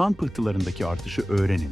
Kan pıhtılarındaki artışı öğrenin.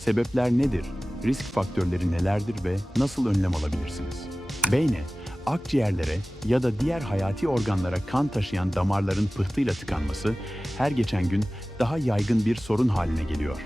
Sebepler nedir? Risk faktörleri nelerdir ve nasıl önlem alabilirsiniz? Beyne, akciğerlere ya da diğer hayati organlara kan taşıyan damarların pıhtıyla tıkanması her geçen gün daha yaygın bir sorun haline geliyor.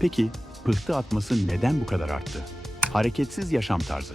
Peki pıhtı atması neden bu kadar arttı? Hareketsiz yaşam tarzı.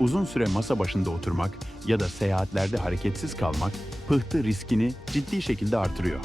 Uzun süre masa başında oturmak ya da seyahatlerde hareketsiz kalmak pıhtı riskini ciddi şekilde artırıyor.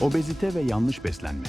Obezite ve yanlış beslenme.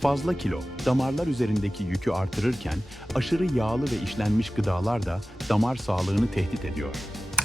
Fazla kilo damarlar üzerindeki yükü artırırken aşırı yağlı ve işlenmiş gıdalar da damar sağlığını tehdit ediyor.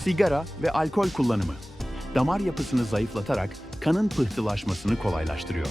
Sigara ve alkol kullanımı. Damar yapısını zayıflatarak kanın pıhtılaşmasını kolaylaştırıyor.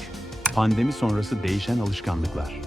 Pandemi sonrası değişen alışkanlıklar.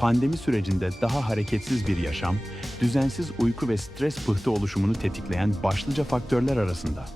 Pandemi sürecinde daha hareketsiz bir yaşam, düzensiz uyku ve stres pıhtı oluşumunu tetikleyen başlıca faktörler arasında.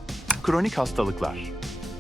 Kronik hastalıklar,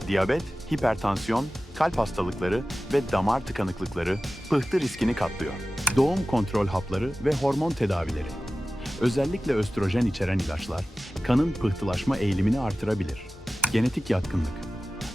diyabet, hipertansiyon, kalp hastalıkları ve damar tıkanıklıkları pıhtı riskini katlıyor. Doğum kontrol hapları ve hormon tedavileri. Özellikle östrojen içeren ilaçlar kanın pıhtılaşma eğilimini artırabilir. Genetik yatkınlık.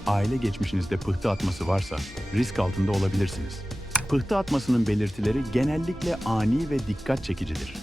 Aile geçmişinizde pıhtı atması varsa risk altında olabilirsiniz. Pıhtı atmasının belirtileri genellikle ani ve dikkat çekicidir.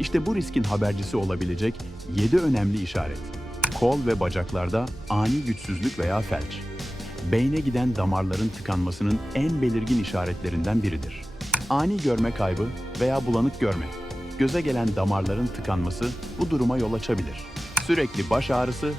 İşte bu riskin habercisi olabilecek 7 önemli işaret. Kol ve bacaklarda ani güçsüzlük veya felç. Beyne giden damarların tıkanmasının en belirgin işaretlerinden biridir. Ani görme kaybı veya bulanık görme. Göze gelen damarların tıkanması bu duruma yol açabilir. Sürekli baş ağrısı,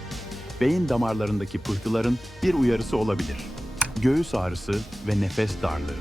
beyin damarlarındaki pıhtıların bir uyarısı olabilir. Göğüs ağrısı ve nefes darlığı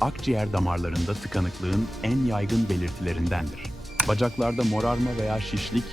akciğer damarlarında tıkanıklığın en yaygın belirtilerindendir. Bacaklarda morarma veya şişlik,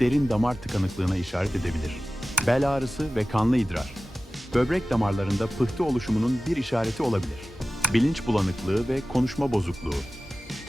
derin damar tıkanıklığına işaret edebilir. Bel ağrısı ve kanlı idrar, böbrek damarlarında pıhtı oluşumunun bir işareti olabilir. Bilinç bulanıklığı ve konuşma bozukluğu,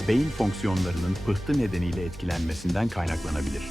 beyin fonksiyonlarının pıhtı nedeniyle etkilenmesinden kaynaklanabilir.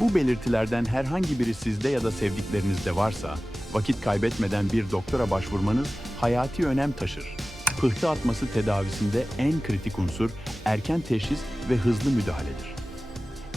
Bu belirtilerden herhangi biri sizde ya da sevdiklerinizde varsa, vakit kaybetmeden bir doktora başvurmanız hayati önem taşır. Pıhtı atması tedavisinde en kritik unsur erken teşhis ve hızlı müdahaledir.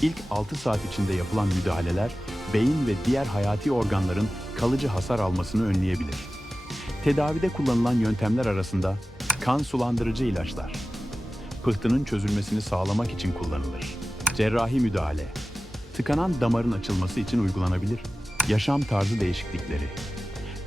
İlk 6 saat içinde yapılan müdahaleler beyin ve diğer hayati organların kalıcı hasar almasını önleyebilir. Tedavide kullanılan yöntemler arasında kan sulandırıcı ilaçlar, pıhtının çözülmesini sağlamak için kullanılır. Cerrahi müdahale, tıkanan damarın açılması için uygulanabilir. Yaşam tarzı değişiklikleri,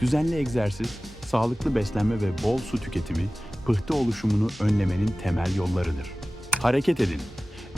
düzenli egzersiz, sağlıklı beslenme ve bol su tüketimi pıhtı oluşumunu önlemenin temel yollarıdır. Hareket edin.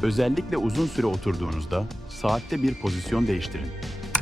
Özellikle uzun süre oturduğunuzda saatte bir pozisyon değiştirin.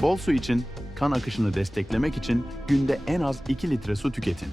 Bol su için, kan akışını desteklemek için günde en az 2 litre su tüketin.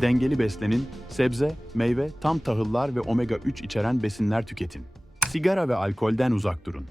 Dengeli beslenin, sebze, meyve, tam tahıllar ve omega 3 içeren besinler tüketin. Sigara ve alkolden uzak durun.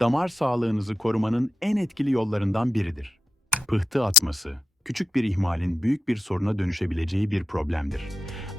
Damar sağlığınızı korumanın en etkili yollarından biridir. Pıhtı atması, küçük bir ihmalin büyük bir soruna dönüşebileceği bir problemdir.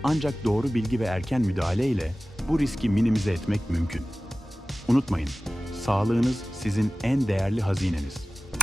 Ancak doğru bilgi ve erken müdahale ile bu riski minimize etmek mümkün. Unutmayın, sağlığınız sizin en değerli hazineniz.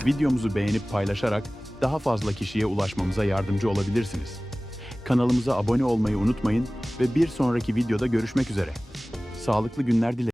Videomuzu beğenip paylaşarak daha fazla kişiye ulaşmamıza yardımcı olabilirsiniz. Kanalımıza abone olmayı unutmayın ve bir sonraki videoda görüşmek üzere. Sağlıklı günler dilerim.